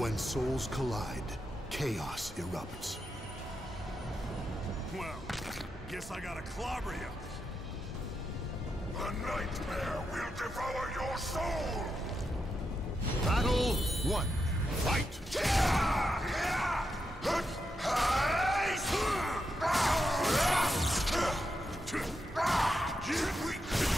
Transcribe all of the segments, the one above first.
When souls collide, chaos erupts. Well, guess I gotta clobber you. The nightmare will devour your soul! Battle one. Fight!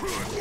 Battle!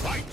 Fight!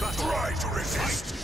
battle. Try to resist.